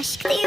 aşktayım.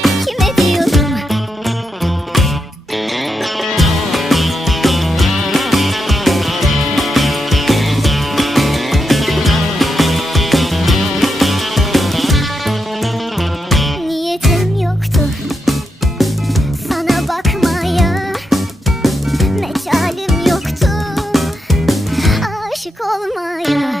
Olmaya.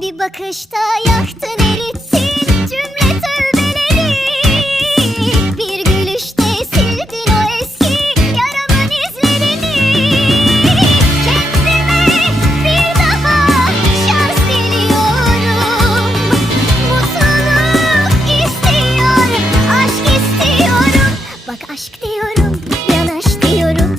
Bir bakışta yaktın erittin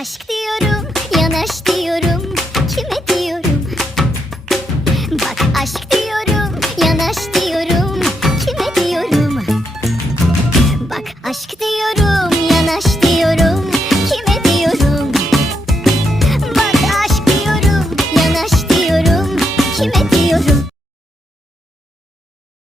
aşk diyorum,